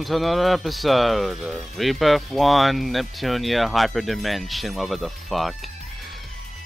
Welcome to another episode of Rebirth 1 Neptunia Hyperdimension, whatever the fuck.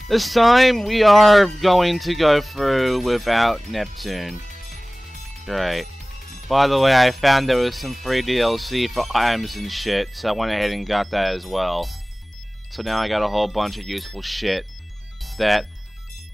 This time we are going to go through without Neptune. Great. By the way, I found there was some free DLC for items and shit, so I went ahead and got that as well. So now I got a whole bunch of useful shit that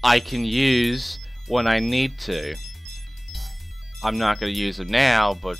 I can use when I need to. I'm not going to use them now, but,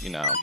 you know.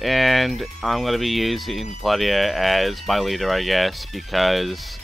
And I'm to be using Plutia as my leader, I guess, because,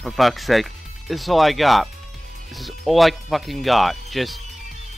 for fuck's sake, this is all I got. This is all I fucking got. Just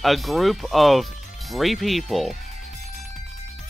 a group of three people.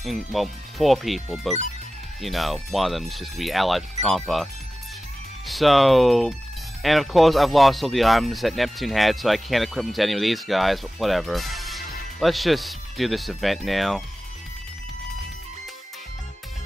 In, well, four people, but, you know, one of them is just to be allied with Compa. So, and of course, I've lost all the items that Neptune had, so I can't equip them to any of these guys, but whatever. Let's just do this event now.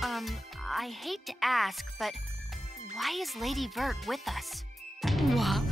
Um, I hate to ask, but why is Lady Vert with us? What?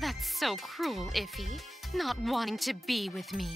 That's so cruel, Iffy. Not wanting to be with me.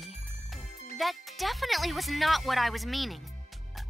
That definitely was not what I was meaning.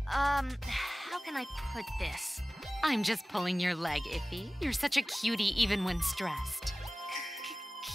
Um, how can I put this? I'm just pulling your leg, Iffy. You're such a cutie even when stressed.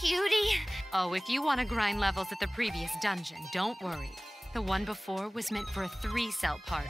Cutie? Oh, if you want to grind levels at the previous dungeon, don't worry. The one before was meant for a three-cell party.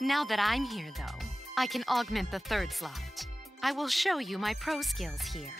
Now that I'm here, though, I can augment the third slot. I will show you my pro skills here.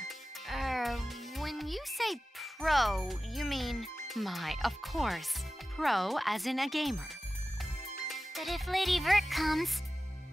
Uh, when you say pro, you mean... My, of course. Pro as in a gamer. But if Lady Vert comes,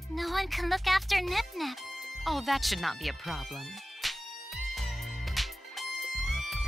no one can look after Nep Nep. Oh, that should not be a problem.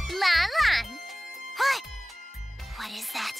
Lan Lan! What? What is that?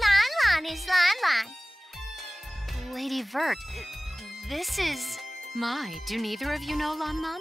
Lan Lan is Lan Lan. Lady Vert, this is... My, do neither of you know Lon Lon?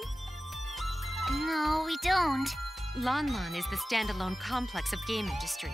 No, we don't. Lon Lon is the standalone complex of Gamindustri.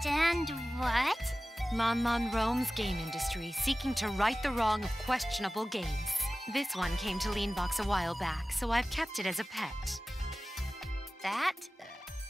Stand what? Lon Lon roams Gamindustri, seeking to right the wrong of questionable games. This one came to Leanbox a while back, so I've kept it as a pet. that?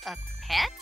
A pet?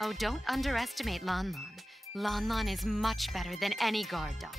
Oh, don't underestimate Lon Lon. Lon Lon is much better than any guard dog.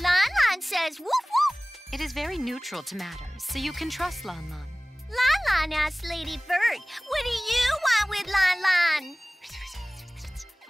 Lan Lan says woof woof. It is very neutral to matters, so you can trust Lon Lon. Lan Lan asks Lady Vert, what do you want with Lan Lan?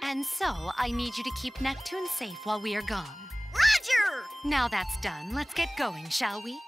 And so, I need you to keep Neptune safe while we are gone. Roger! Now that's done, let's get going, shall we?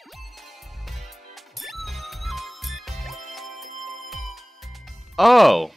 Oh!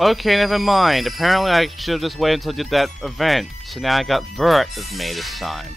Okay, never mind. Apparently I should have just waited until I did that event. So now I got Vert with me this time.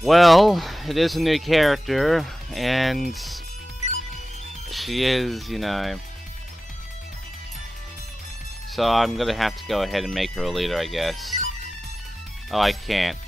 Well, it is a new character, and she is, you know... So I'm gonna have to go ahead and make her a leader, I guess. Oh, I can't.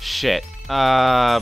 Shit. Uh...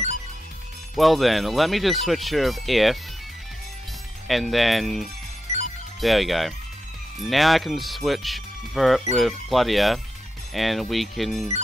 Well then, let me just switch her of if, and then... There we go. Now I can switch Vert with Plutia, and we can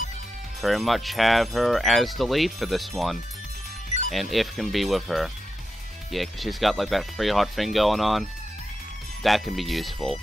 pretty much have her as the lead for this one. And If can be with her. Yeah, because she's got like that free hot thing going on. That can be useful.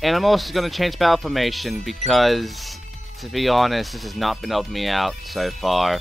And I'm also going to change battle formation because, to be honest, this has not been helping me out so far.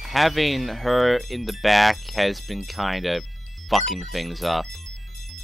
Having her in the back has been kind of fucking things up.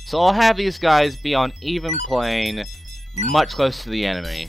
So I'll have these guys be on even plane, much closer to the enemy.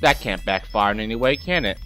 That can't backfire in any way, can it?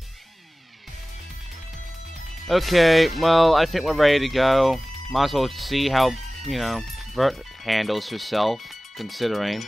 Okay, well, I think we're ready to go. Might as well see how, you know, Vert handles herself, considering.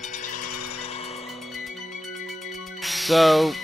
So,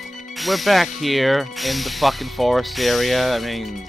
we're back here in the fucking forest area. I mean,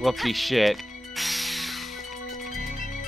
whoopty shit.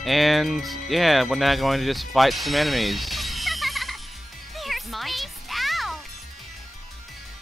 And, yeah, we're now going to just fight some enemies. They're my spaced out.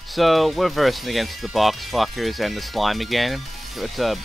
So, we're versing against the box fuckers and the slime again. It's a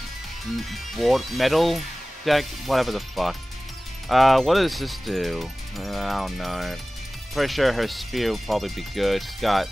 water, metal deck, whatever the fuck. Uh, what does this do? Uh, I don't know. Pretty sure her spear will probably be good. She's got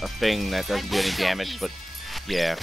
a thing that doesn't do any damage, but yeah.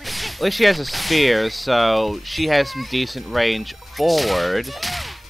At least she has a spear, so she has some decent range forward,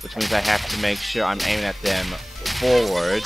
which means I have to make sure I'm aiming at them forward.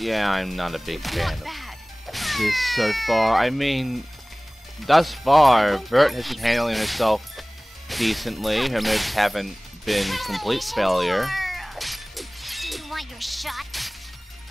Yeah, I'm not a big fan of this so far. I mean, thus far, Vert has been handling herself decently. Her moves haven't been complete failure. Do you want your shot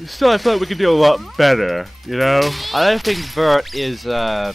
Still, I feel like we could do a lot better, you know? I don't think Vert is, uh,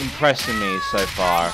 impressing me so far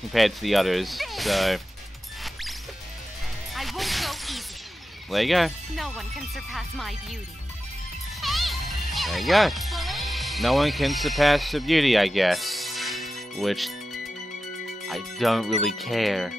compared to the others, so I won't go easy. there you go. No one can surpass my beauty. There you go. No one can surpass the beauty, I guess. Which, I don't really care.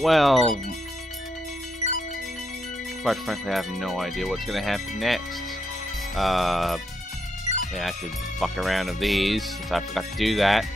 Well, quite frankly, I have no idea what's gonna happen next. Uh, yeah, I could fuck around with these, since I forgot to do that.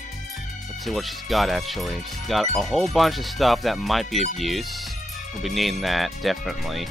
Let's see what she's got, actually. She's got a whole bunch of stuff that might be of use. We'll be needing that, definitely.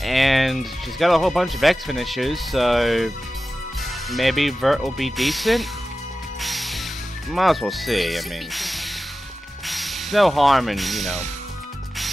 And she's got a whole bunch of X finishers, so maybe Vert will be decent. Might as well see. I mean, good. no harm in you know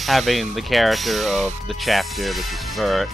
having the character of the chapter, which is Vert,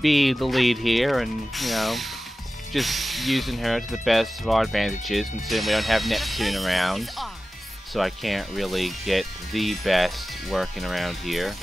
be the lead here, and you know just using her to the best of our advantages, considering we don't have Neptune around, so I can't really get the best working around here.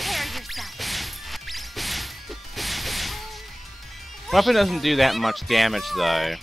Weapon doesn't do that much damage though.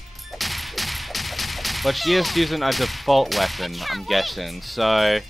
But she is using a default weapon, I'm guessing, so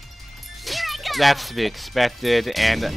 that's to be expected, and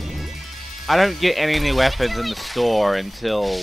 I don't get any new weapons in the store until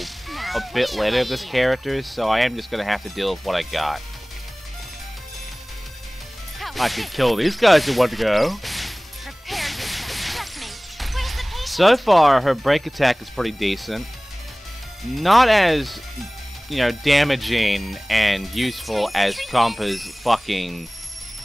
a bit later of this character, so I am just gonna have to deal with what I got. I could kill these guys in one go. So far, her break attack is pretty decent. Not as, you know, damaging and useful as Compa's fucking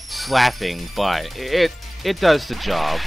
slapping, but it it does the job.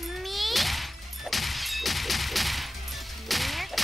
Me? Here goes.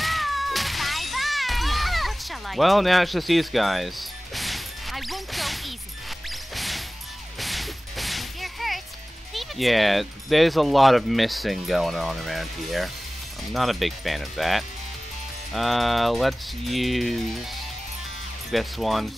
Bye-bye. What shall I Well, do? now it's just these guys. I won't go easy. If you're hurt, leave it to Yeah, there's a lot of missing going on around here. I'm not a big fan of that. Uh, let's use this one.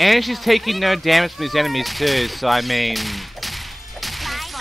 And she's taking no damage from these enemies too, so I mean,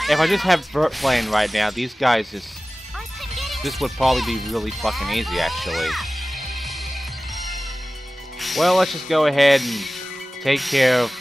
if I just have Vert playing right now, these guys just this would probably be really fucking easy actually. Well, let's just go ahead and take care of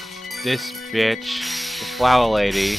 this bitch, the flower lady.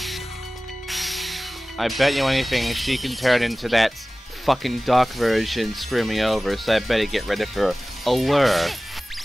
I bet you anything she can turn into that fucking dark version, screw me over, so I better get ready for Allure.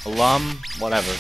Alum, whatever.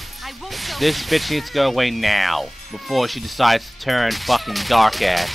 I won't go This bitch needs to go away now, before she decides to turn fucking dark ass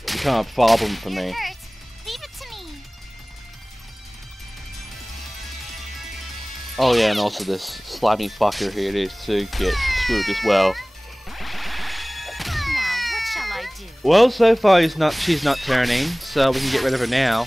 and become a problem for me. Leave it to me. Oh yeah, and also this slimy fucker here needs to get screwed as well. Now, what shall I do? Well, so far he's not, she's not turning, so we can get rid of her now.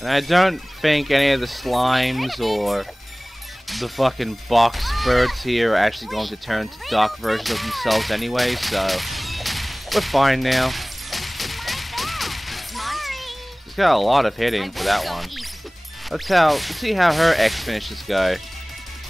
And I don't think any of the slimes or the fucking box birds here are actually going to turn to dark versions of themselves anyway, so we're fine now. She's got a lot of hitting for that one. Let's how let's see how her X finishes go.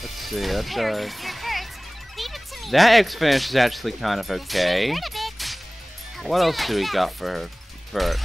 Let's see, let's uh that X finish is actually kind of okay. What else do we got for her? For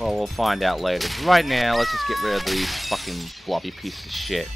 well, we'll find out later. But right now, let's just get rid of these fucking floppy pieces of shit.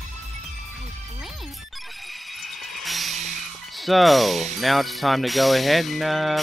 So now it's time to go ahead and uh,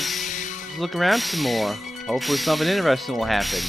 look around some more. Hopefully, something interesting will happen.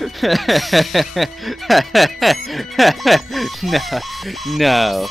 no, no,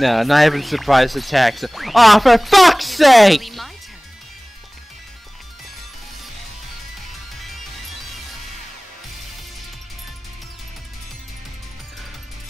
no, not even surprise attacks. Oh, for fuck's sake!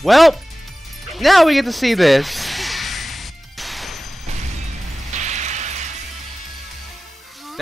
Well, now we get to see this.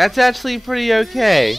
That's actually pretty okay.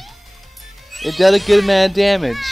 It did a good amount of damage.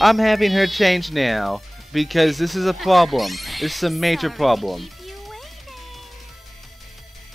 I'm having her change now because this is a problem. This is a major problem. keep you waiting.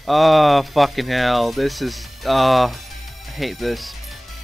Oh, fucking hell. This is... Uh, I hate this.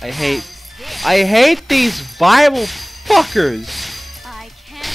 I hate... I hate these viral fuckers! I can't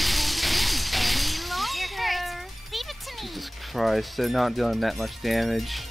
hold any longer. Leave it to me. Jesus Christ, they're not doing that much damage.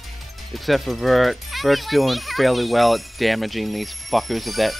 Except for Vert. Vert's doing fairly well at damaging these fuckers with that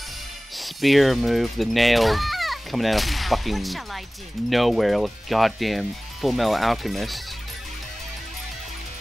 spear move, the nail coming out of fucking What shall I do? nowhere like goddamn Full Metal Alchemist.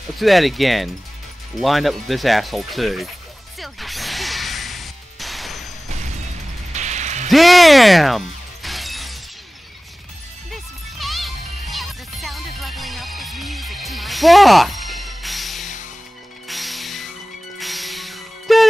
Let's do that again. Lined up with this asshole too. Damn! This.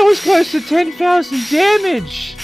Was close to 10,000 damage!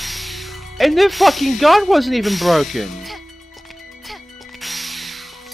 And their fucking gun wasn't even broken.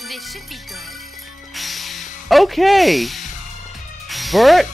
This should be good. Okay. Vert.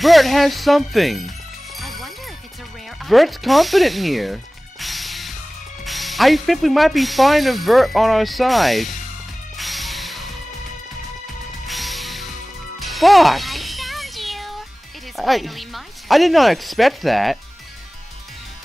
Vert has something. I wonder if it's a rare. item. Vert's confident here. I think we might be fine with Vert on our side. Fuck! I- finally my turn. I did not expect that.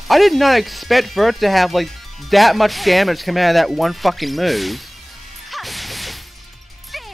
I did not expect Vert to have like that much damage coming out of that one fucking move.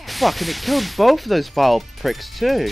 Fuck, and it killed both of those vile pricks too.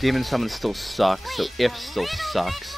Demon summon. Still sucks, so if still sucks.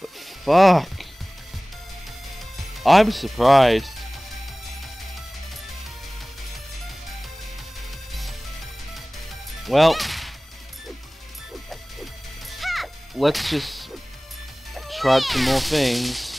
But Fuck. I'm surprised. Well, let's just try some more things.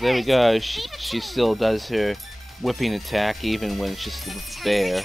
There we go. She, she still does her whipping attack even when it's just for bear.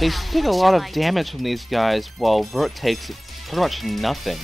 They take a lot of damage from these guys while Vert takes pretty much nothing.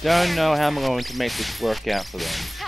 Don't know how I'm going to make this work out for them.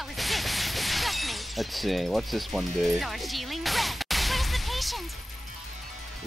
Let's see, what's this one do? Darjeeling red. Where's the patient?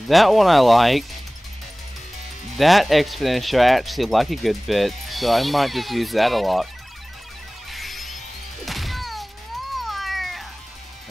That one I like. That X finisher I actually like a good bit, so I might just use that a lot.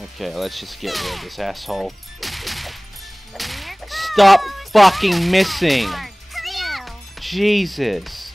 Okay, let's just get rid of this asshole. Stop fucking missing! Jesus.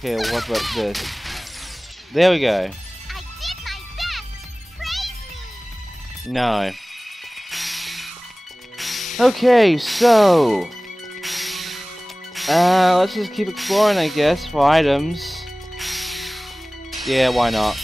Here I go. Okay, what about this? There we go. I did my best. Praise me. No. Okay, so... Uh, let's just keep exploring, I guess, for items. Yeah, why not?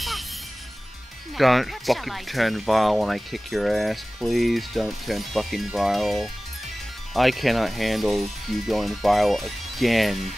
Don't fucking turn vile when I kick your ass. Please don't turn fucking vile. I cannot handle you going vile again.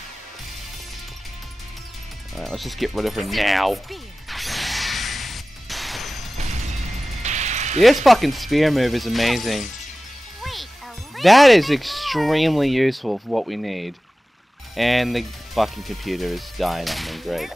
Alright, let's just get rid of her now. This fucking spear move is amazing. Wait a little. That is extremely useful for what we need. And the fucking computer is dying on me, great.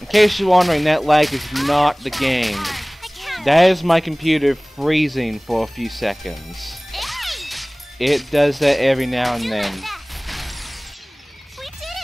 In case you're wondering, that lag is not the game. That is my computer freezing for a few seconds. It does that every now and then.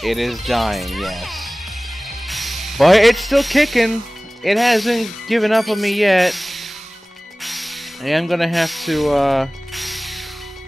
It is dying, yes. But it's still kicking. It hasn't given up on me yet. I am gonna have to, uh,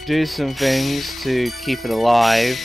do some things to keep it alive.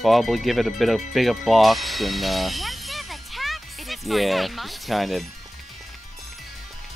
Probably give it a bit of bigger box and, uh, yeah, just kind of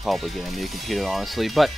probably get a new computer, honestly. But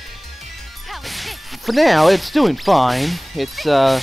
How is this? for now, it's doing fine. It's, uh,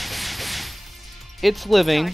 it's living.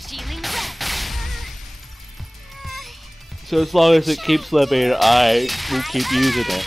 So as long as it keeps living, I will keep using it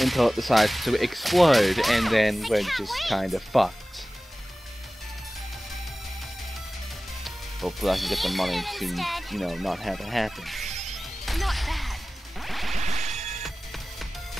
until it decides to explode, and then we're just kind of fucked. Hopefully, I can get the money to, you know, not have it happen.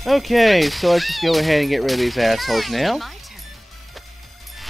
Okay, so let's just go ahead and get rid of these assholes now. My turn.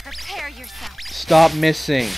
Prepare yourself. Stop missing.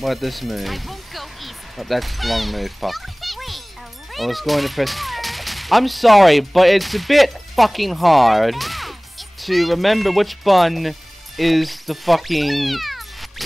What this move? won't go easy. Oh, that's the wrong move. Fuck. I was going to press. I'm sorry, but it's a bit fucking hard to remember which button is the fucking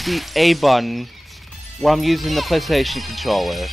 the A button where I'm using the PlayStation controller.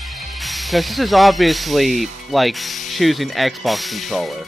Because this is obviously like choosing Xbox controller.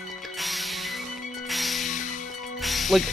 Like,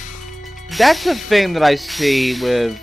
that's a thing that I see with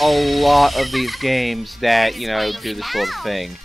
a lot of these games that, you know, do this sort of thing.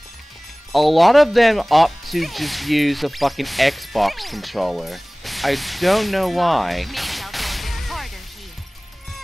A lot of them opt to just use a fucking Xbox controller. I don't know why. Maybe I'll go a bit harder here.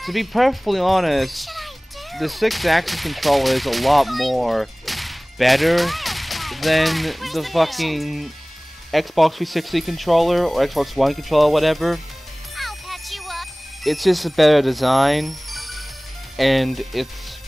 To be perfectly honest, the 6-axis controller is a lot more better than the fucking Xbox 360 controller or Xbox One controller, whatever. I'll patch you up. It's just a better design, and it's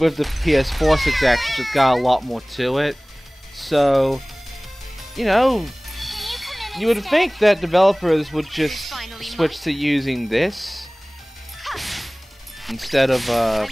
with the PS4 6-axis, it's got a lot more to it. So, you know, you would think that developers would just switch to using this instead of uh,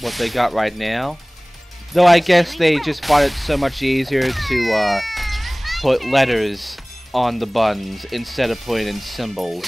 what they got right now. Though I guess they just find it so much easier to uh, put letters on the buttons instead of putting in symbols.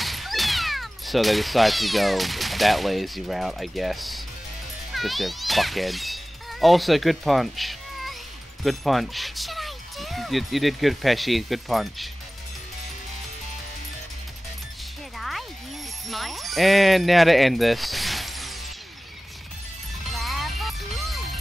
So they decide to go that lazy route, I guess. Because they're fuckheads. Also, good punch. Good punch. Should I do? You, you did good, Peashy. Good punch. Should I use my? And now to end this. Level two.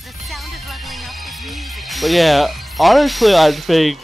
The sound of leveling up is music. But yeah, honestly, I think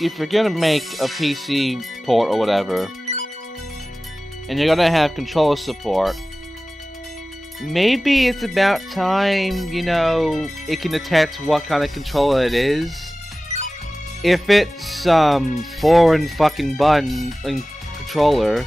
if you're gonna make a PC port or whatever, and you're gonna have controller support, maybe it's about time, you know, it can detect what kind of controller it is. If it's some foreign fucking button controller,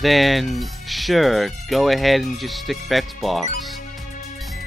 then sure, go ahead and just stick Xbox.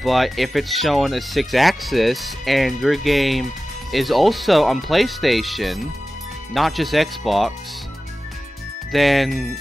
But if it's showing a 6 axis and your game is also on PlayStation, not just Xbox, then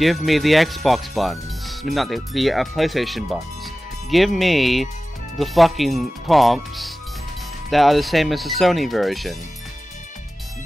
give me the Xbox buttons. I mean, not the, the uh, PlayStation buttons. Give me the fucking prompts that are the same as the Sony version.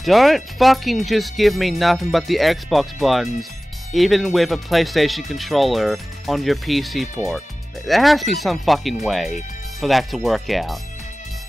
Don't fucking just give me nothing but the Xbox buttons, even with a PlayStation controller on your PC port. There has to be some fucking way for that to work out.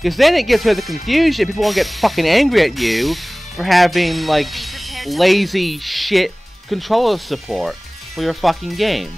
Because then it gets rid of the confusion. People won't get fucking angry at you for having, like, Be prepared to lazy shit controller support for your fucking game.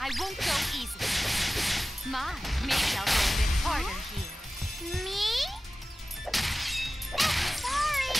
I won't go easy. My, maybe I'll go a bit harder here. Me? Sorry.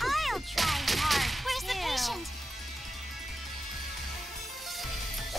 I'll try hard. Where's the patient?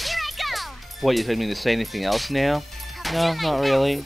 Here I go. What, you expect me to say anything else now? No, not really.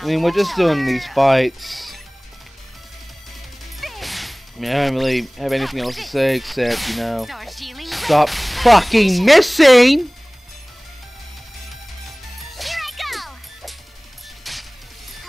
I mean, we're just doing these fights. I mean, I don't really have anything else to say except, you know, stop fucking missing! Here I go.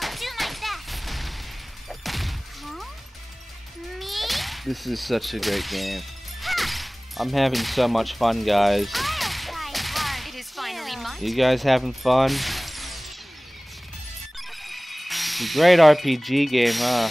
I'll do my best. Huh? Me? This is such a great game. I'm having so much fun, guys. I'll try hard. It is finally too. my You guys having fun? It's a great RPG game, huh?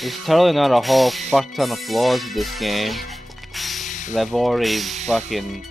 There's totally not a whole fuck ton of flaws with this game that I've already fucking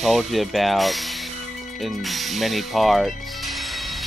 told you about in many parts.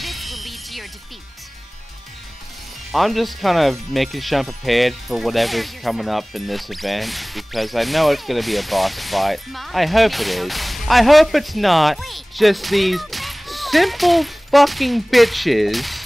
This will lead to your defeat. I'm just kind of making sure I'm prepared for whatever's coming up in this event because I know it's gonna be a boss fight. I hope it is. I hope it's not just these simple fucking bitches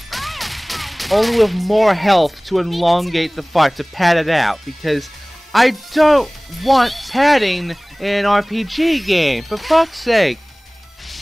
only with more health to elongate the fight, to pad it out, because I don't want padding in an RPG game, for fuck's sake.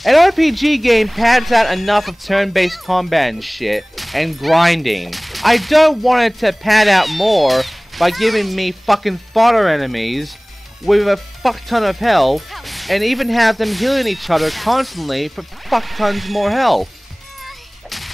An RPG game pads out enough of turn-based combat and shit, and grinding. I don't want it to pad out more by giving me fucking fodder enemies with a fuck ton of health, and even have them healing each other constantly for fuck tons more health.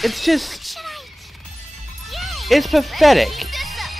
It's just... Should I? Yay! It's pathetic.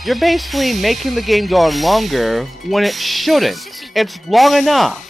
You're basically making the game go on longer when it shouldn't. It's long enough.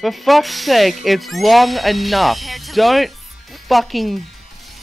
For fuck's sake, it's long enough. Don't fucking...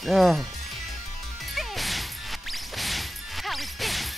Ugh. Is?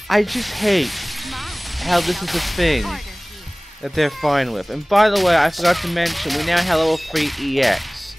I just hate how this is a thing. that they're fine with. And by the way, I forgot to mention, we now have level 3 EX.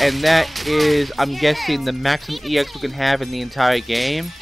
And that is, I'm guessing, the maximum EX we can have in the entire game.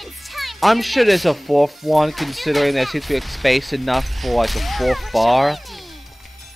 I'm sure there's a fourth one, considering there seems to be space enough for like a fourth bar.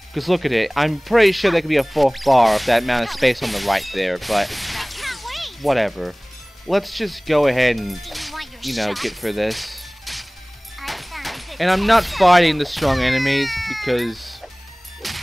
Because look at it, I'm pretty sure there could be a fourth bar with that amount of space on the right there, but whatever. Let's just go ahead and, you know, get through this. And I'm not fighting the strong enemies because,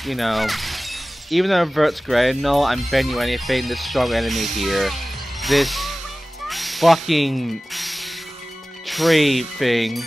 you know, even though Vert's great and all, I'm betting anything, this strong enemy here, this fucking tree thing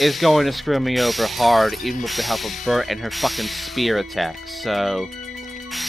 is going to screw me over hard, even with the help of Vert and her fucking spear attacks. So,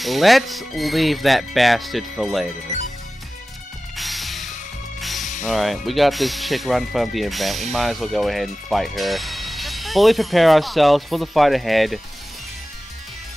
let's leave that bastard for later. Alright, we got this chick run from the event. We might as well go ahead and fight her. Fully prepare ourselves for the fight ahead.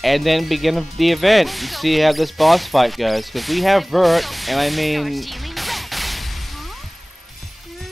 And then begin the event and see how this boss fight goes. Because we have Vert, and I mean...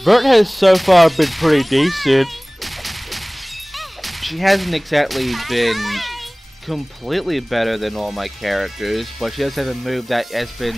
Vert has so far been pretty decent she hasn't exactly been completely better than all my characters, but she does have a move that has been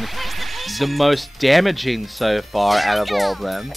the most damaging so far out of all of them.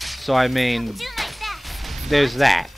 So I mean, there's that.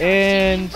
And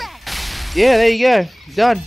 yeah, there you go, done.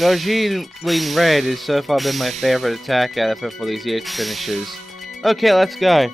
Darjeeling Red has so far been my favorite attack out of it for these EX finishes. Okay, let's go.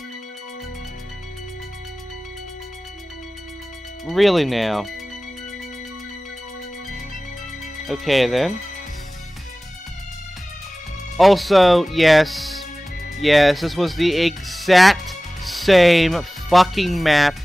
Really now. Okay then. Also, yes, yes, this was the exact same fucking map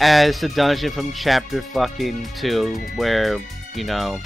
as the dungeon from chapter fucking 2, where, you know,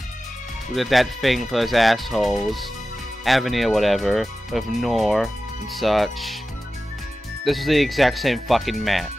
did that thing for those assholes, Avenir or whatever, of Nor and such. This is the exact same fucking map.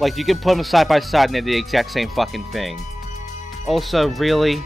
Like, you can put them side by side and they're the exact same fucking thing. Also, really?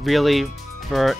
Really? For...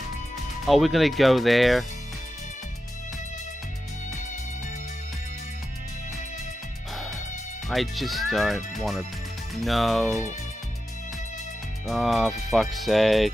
Are we gonna go there? I just don't want to... No. Oh, for fuck's sake.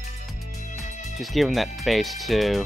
Just give him that face, too.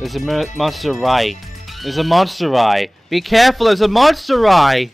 There's a monster eye. There's a monster eye. Be careful, there's a monster eye!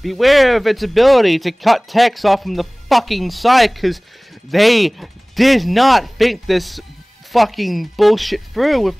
Beware of its ability to cut text off from the fucking side, because they did not think this fucking bullshit through with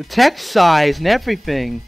the text size and everything.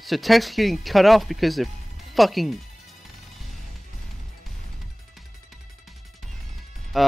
So text getting cut off because they're fucking Uh.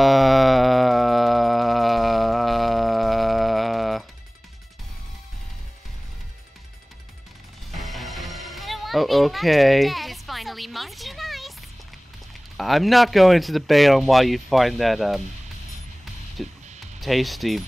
Oh, okay. I'm not going to debate on why you find that, um, tasty.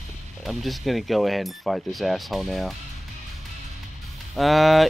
I'm just gonna go ahead and fight this asshole now. Uh,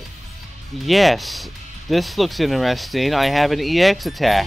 yes. This looks interesting. I have an EX attack.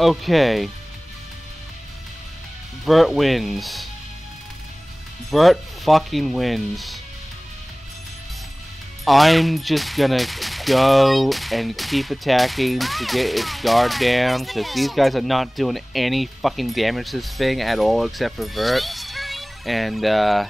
Okay. Vert wins. Vert fucking wins. I'm just gonna go and keep attacking to get its guard down because these guys are not doing any fucking damage to this thing at all except for Vert. And, uh,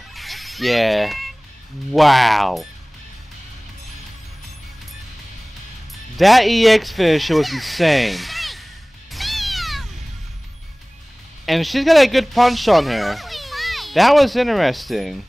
yeah. Wow. That EX finisher was insane. And she's got a good punch on her. That was interesting.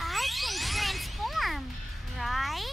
I can transform, right?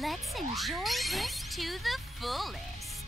Let's enjoy this to the fullest.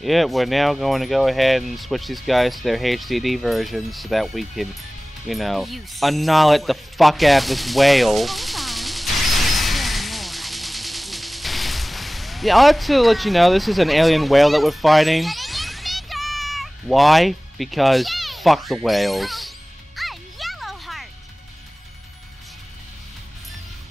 Yeah, we're now going to go ahead and switch these guys to their HDD versions so that we can you know, You annihilate the fuck out of this whale. Yeah, I'll have to let you know this is an alien whale that we're fighting. Why? Because fuck the whales.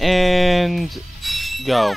And go.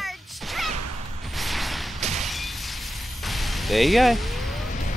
There you go.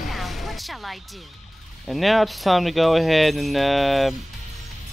Now, what shall I do? And now it's time to go ahead and, uh,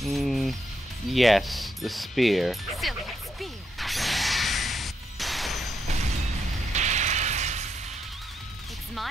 mm, yes, the spear. Silly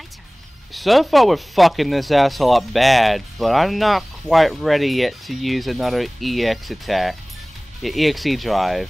my turn. So far we're fucking this asshole up bad, but I'm not quite ready yet to use another EX attack. Yeah, EXE drive.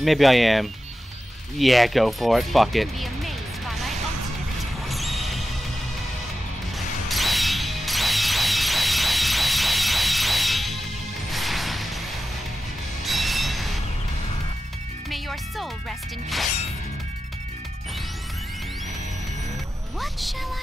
Maybe I am. Yeah, go for it, fuck it.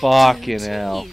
Fucking hell.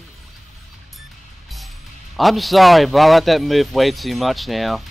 I'm sorry, but I let that move way too much now.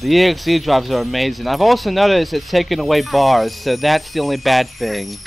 The EXE drives are amazing. I've also noticed it's taken away bars, so that's the only bad thing.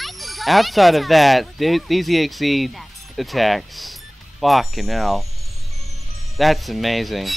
Outside of that, th these EXE attacks, fucking hell. That's amazing.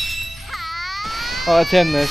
Oh, let's end this.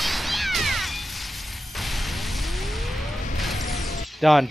Done.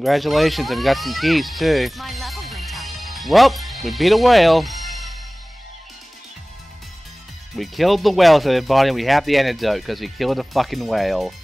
Congratulations, and we got some keys too. My level went up. Well, we beat a whale. We killed the whales, everybody, and we have the antidote because we killed a fucking whale.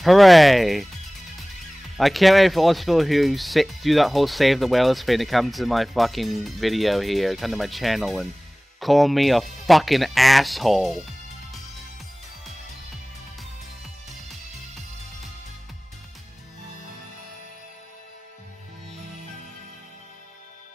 Hooray! I can't wait for all those people who sa do that whole save the whales thing to come to my fucking video here, come to my channel and call me a fucking asshole.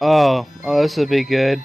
Oh, oh, this would be good.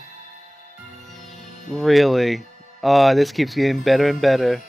Really? Oh, this keeps getting better and better.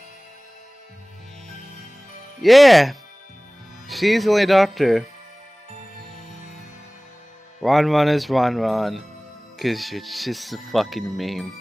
Yeah! She's the only doctor. Ron Ron is Ron Ron. Cause you're just a fucking meme.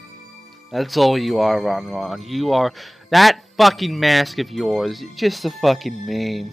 That's all you are, Ron Ron. You are that fucking mask of yours. You're just a fucking meme.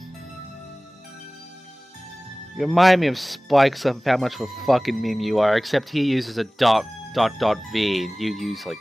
You remind me of Spike's of how much of a fucking meme you are, except he uses a dot dot dot V and you use like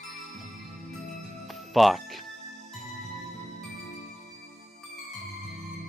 fuck.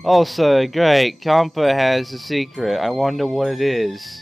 Also, great, Compa has a secret. I wonder what it is.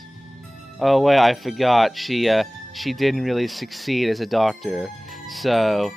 Oh wait, I forgot. She uh she didn't really succeed as a doctor. So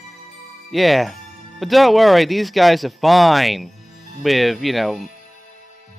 yeah. But don't worry, these guys are fine with, you know,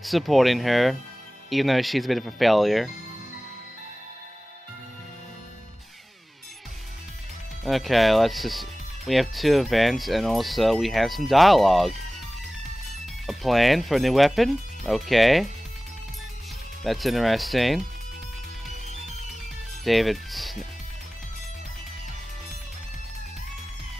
supporting her even though she's a bit of a failure. Okay, let's just... We have two events, and also we have some dialogue. A plan for a new weapon? Okay. That's interesting. David...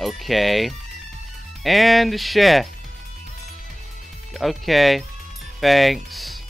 Okay. And chef. Okay. Thanks.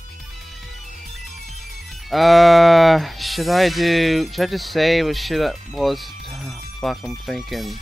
Uh, should I do? Should I just save or should I? Was oh, fuck, I'm thinking.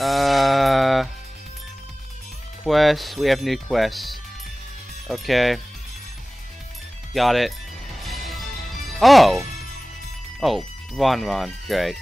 Uh, quests. We have new quests. Okay. Got it. Oh. Oh, Ron Ron. Great.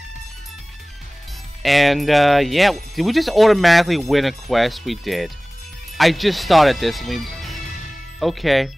And uh, yeah, did we just automatically win a quest? We did. I just started this and we... Okay.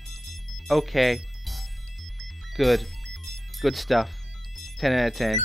Okay. Good. Good stuff. 10 out of 10.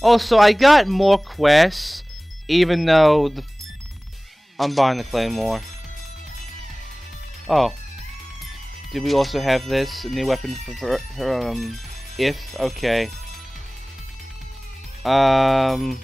Also, I got more quests, even though the... I'm buying the Claymore. Oh. Did we also have this? A new weapon for, for um... If? Okay. Um...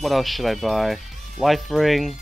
What else should I buy? Life Ring.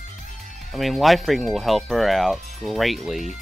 I mean, Life Ring will help her out greatly.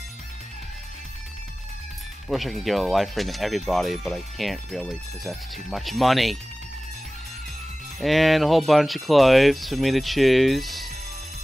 Wish I could give a Life Ring to everybody, but I can't really, because that's too much money. And a whole bunch of clothes for me to choose.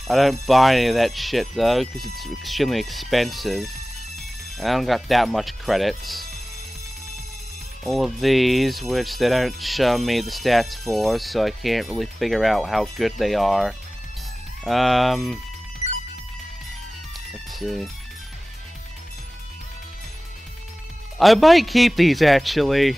I don't buy any of that shit though, because it's extremely expensive. And I don't got that much credits. All of these, which they don't show me the stats for, so I can't really figure out how good they are. Um, let's see. I might keep these actually.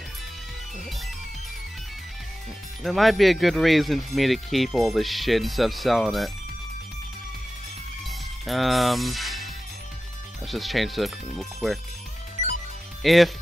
There might be a good reason for me to keep all this shit instead of selling it. Um, let's just change to real quick. If,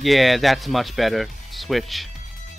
yeah, that's much better. Switch.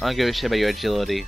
I don't give a shit about your agility.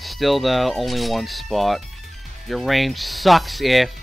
Still though, only one spot. Your range sucks if.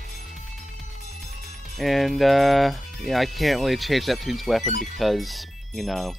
And, uh, yeah, I can't really change Neptune's weapon because, you know.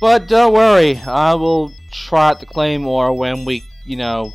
But don't worry, I will try out the Claymore when we, you know...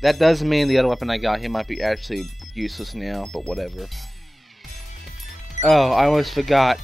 That doesn't mean the other weapon I got here might be actually useless now, but whatever. Oh, I almost forgot.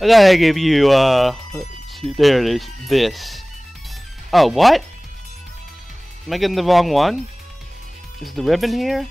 I gotta give you, uh... See, there it is. This. Oh, what? Am I getting the wrong one? Is the ribbon here?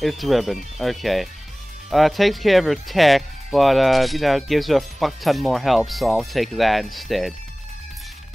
It's the ribbon. Okay. Uh, takes care of her tech, but, uh, you know, gives her a fuck ton more help, so I'll take that instead.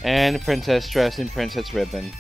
And Princess Dress and Princess Ribbon.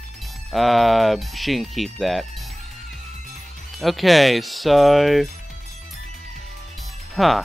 Uh, she can keep that. Okay, so... Huh.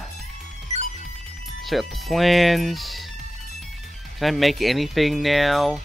Check out the plans. Can I make anything now?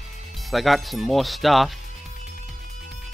So I got some more stuff.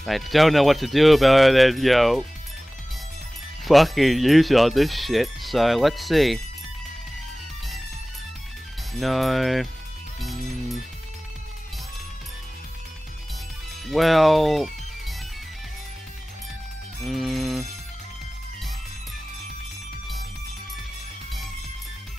I don't know what to do about it, and, you know, fucking use all this shit. So let's see. No. Mm. Well. Mm.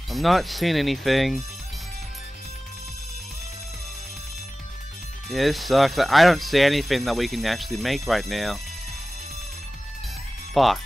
I'm not seeing anything. Yeah, this sucks. I don't see anything that we can actually make right now. Fuck.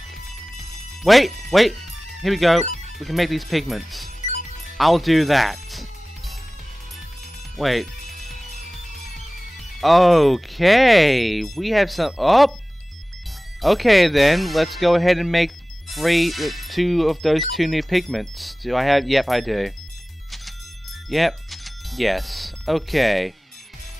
Wait, wait. Here we go. We can make these pigments. I'll do that. Wait. Okay. We have some... Oh! Okay, then. Let's go ahead and make three, uh, two of those two new pigments. Do I have... Yep, I do. Yep. Yes. Okay.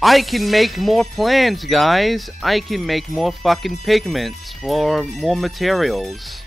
I can make more plans, guys. I can make more fucking pigments for more materials.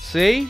See?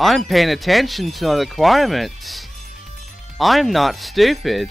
I'm paying attention to the requirements. I'm not stupid.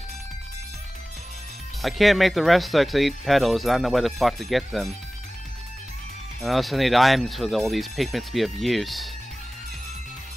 I can't make the rest though because I eat petals and I don't know where the fuck to get them. And I also need items for all these pigments to be of use.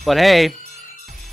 But hey,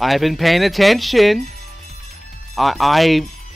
I've been paying attention. I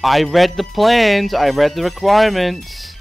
I I read the plans, I read the requirements.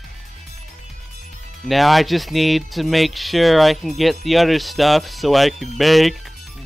Now I just need to make sure I can get the other stuff so I can make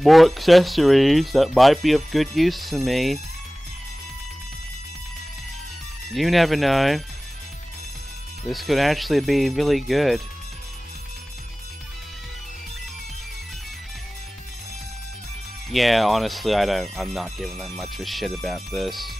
more accessories that might be of good use to me. You never know. This could actually be really good. Yeah, honestly, I don't. I'm not giving that much of a shit about this.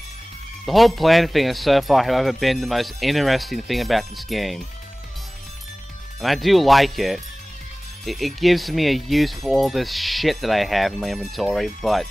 The whole plan thing has so far, however, been the most interesting thing about this game. And I do like it. it. It gives me a use for all this shit that I have in my inventory, but...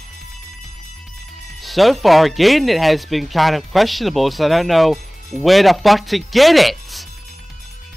So far, getting it has been kind of questionable, so I don't know where the fuck to get it!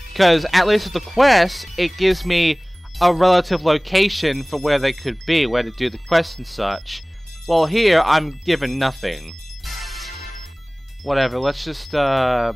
Because, at least with the quest, it gives me a relative location for where they could be, where to do the quest and such. Well, here, I'm given nothing. Whatever, let's just, uh...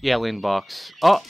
Yeah, Leanbox. Oh!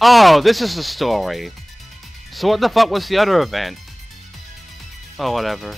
Oh, this is the story. So what the fuck was the other event? Oh, whatever.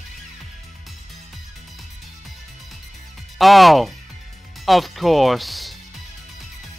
Oh! Of course.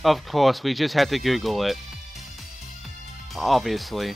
Of course, we just had to Google it. Obviously.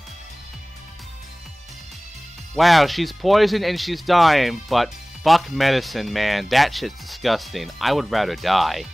Wow, she's poisoned and she's dying, but fuck medicine, man. That shit's disgusting. I would rather die.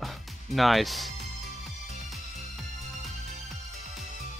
nice.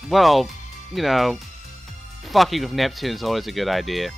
Well, you know, fucking with Neptune is always a good idea.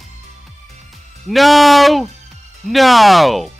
No! No!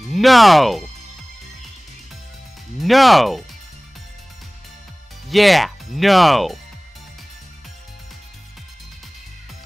No! No! Yeah, no!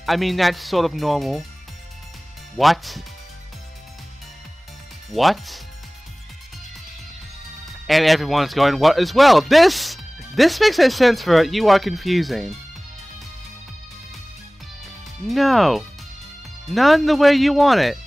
I mean, that's sort of normal. What? What? And everyone's going, what as well? This! This makes no sense for it. You are confusing. No. None the way you want it.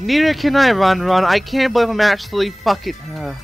Neither can I run run. I can't believe I'm actually fucking... Uh.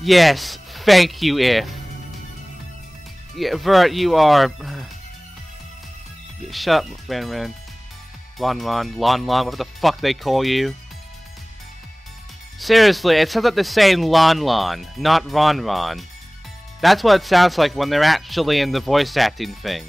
Yes, thank you, if. Yeah, Vert, you are... yeah, shut up, Ren Ren. Lon Lon, Lon Lon, what the fuck they call you. Seriously, it sounds like they're saying Lon Lon, not Ron Ron. That's what it sounds like when they're actually in the voice acting thing.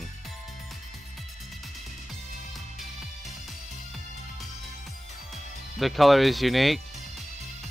The color is unique?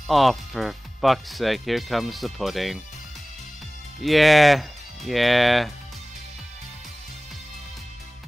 Oh, for fuck's sake, here comes the pudding. Yeah, yeah.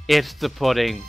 It's the pudding.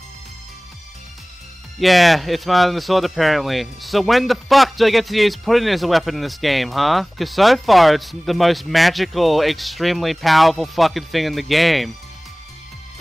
Yeah, it's more than the sword apparently. So when the fuck do I get to use pudding as a weapon in this game, huh? Because so far it's the most magical, extremely powerful fucking thing in the game.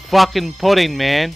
Fucking pudding, man.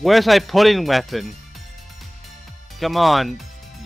Where's my pudding weapon? Come on.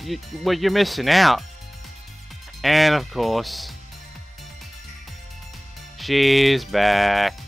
You, well, you're missing out. And of course, she's back.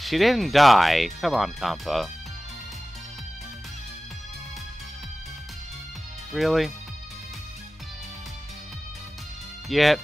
She didn't die. Come on, Compa. Really? Yep.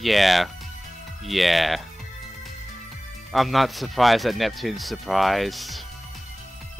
Yeah. Yeah. I'm not surprised that Neptune's surprised.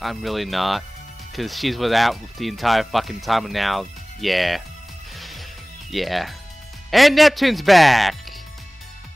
I'm really not. Because she's without the entire fucking time and now, yeah. Yeah. And Neptune's back!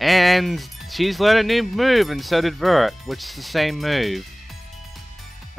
And she's learned a new move and so did Vert, which is the same move.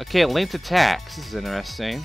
Okay, linked attacks. This is interesting.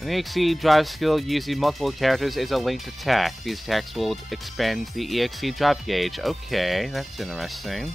An EXE drive skill using multiple characters is a linked attack. These attacks will expand the EXE drive gauge. Okay, that's interesting.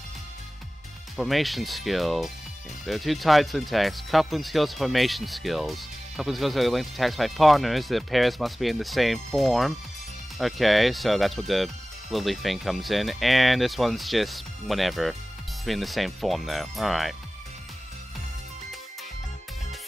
Formation skill. There are two types of attacks. Coupling skills formation skills. Coupling skills are linked attacks by partners. The pairs must be in the same form. Okay, so that's what the Lily thing comes in. And this one's just whenever. Be in the same form though. Alright.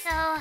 So,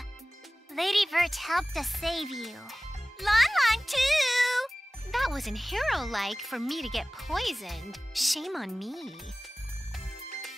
Lady Vert helped us save you. Lon Lon too! That wasn't hero-like for me to get poisoned. Shame on me.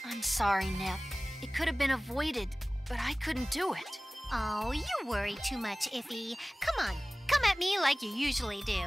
I'm sorry, Nep. It could have been avoided, but I couldn't do it. Oh, you worry too much, Iffy. Come on, come at me like you usually do.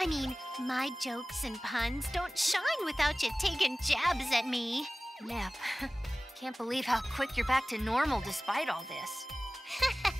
I mean, my jokes and puns don't shine without you taking jabs at me. Nep, can't believe how quick you're back to normal despite all this.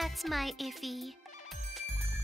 that's my Iffy.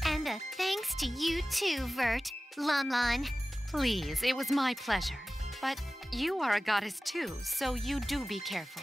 And a thanks to you too, Vert. Lon. Please, it was my pleasure. But you are a goddess too, so you do be careful.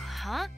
Huh?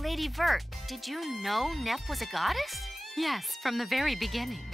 Lady Vert, did you know Nep was a goddess? Yes, from the very beginning.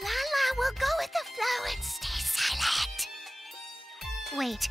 Lala will go with the flow and stay silent. Wait,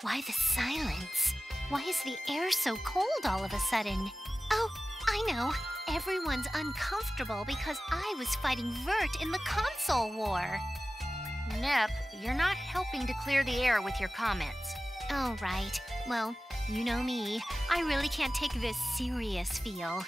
why the silence? Why is the air so cold all of a sudden? Oh, I know. Everyone's uncomfortable because I was fighting Vert in the console war. Nep, you're not helping to clear the air with your comments. Oh, right. Well, you know me. I really can't take this serious feel.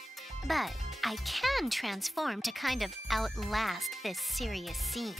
But I can transform to kind of outlast this serious scene.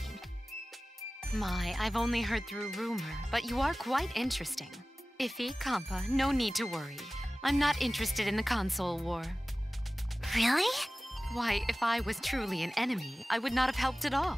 My, I've only heard through rumor, but you are quite interesting. Iffy, Compa, no need to worry. I'm not interested in the console war. Really? Why, if I was truly an enemy, I would not have helped at all.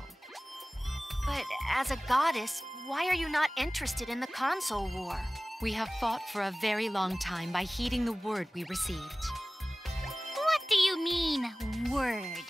But as a goddess, why are you not interested in the console war? We have fought for a very long time by heeding the word we received. What do you mean, word?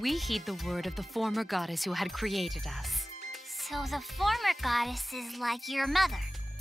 We heed the word of the former goddess who had created us. So the former goddess is like your mother.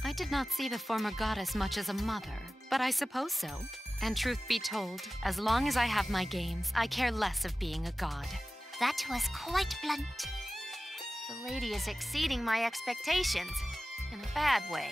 I did not see the former goddess much as a mother, but I suppose so. And truth be told, as long as I have my games, I care less of being a god. That was quite blunt. The lady is exceeding my expectations. In a bad way.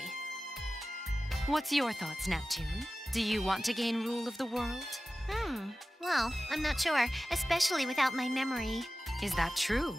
What's your thoughts, Neptune? Do you want to gain rule of the world? Hmm. Well, I'm not sure, especially without my memory. Is that true?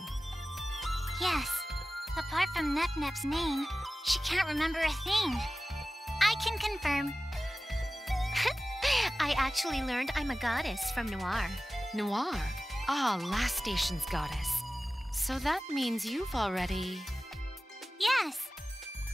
Yes. Apart from Nep Nep's name, she can't remember a thing. I can confirm. I actually learned I'm a goddess from Noir. Noir? Ah, Lastation's goddess. So that means you've already... Yes.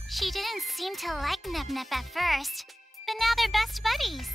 She didn't seem to like Nep Nep at first, but now they're best buddies.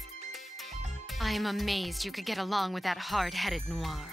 I am amazed you could get along with that hard-headed Noir.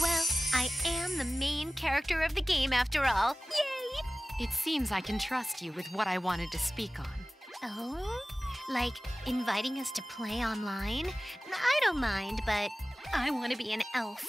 Well, I am the main character of the game after all. Yay! It seems I can trust you with what I wanted to speak on. Oh? Like inviting us to play online? I don't mind, but I want to be an elf.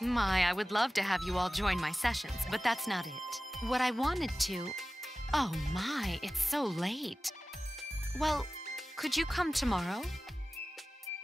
My, I would love to have you all join my sessions, but that's not it. What I wanted to... Oh my, it's so late. Well, could you come tomorrow?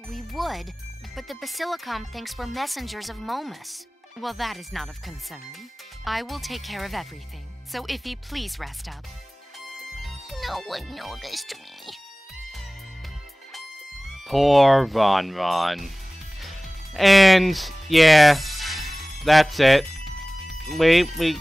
We would, but the Basilicom thinks we're messengers of Momus. Well, that is not of concern. I will take care of everything, so Iffy, please rest up. No one noticed me. Poor Von Ron. And yeah, that's it. We we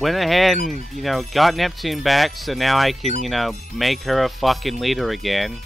went ahead and you know got Neptune back, so now I can you know make her a fucking leader again.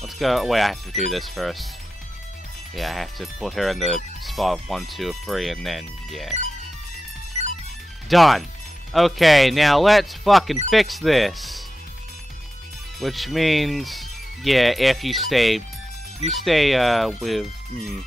Let's go. Oh, wait, I have to do this first. Yeah, I have to put her in the spot one, two, three, and then yeah. Done. Okay, now let's fucking fix this. Which means, yeah, if you stay, you stay uh with, hmm,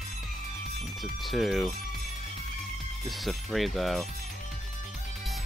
it's a two. This is a three though.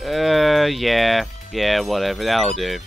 Uh, yeah, yeah, whatever, that'll do.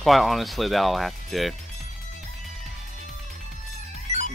Quite honestly, that'll have to do.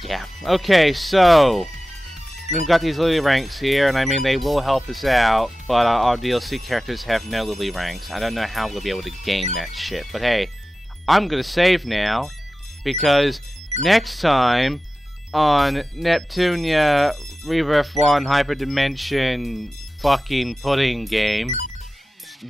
Yeah. Okay, so we've got these Lily ranks here, and I mean they will help us out, but uh, our, our DLC characters have no Lily ranks. I don't know how we'll be able to gain that shit, but hey, I'm gonna save now because next time on Neptunia Rebirth 1 Hyperdimension fucking pudding game,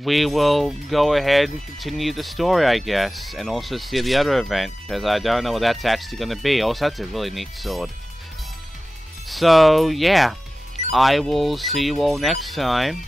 we will go ahead and continue the story, I guess, and also see the other event, because I don't know what that's actually going to be. Also, that's a really neat sword. So, yeah, I will see you all next time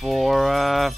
for uh,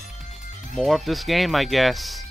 more of this game, I guess.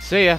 See ya.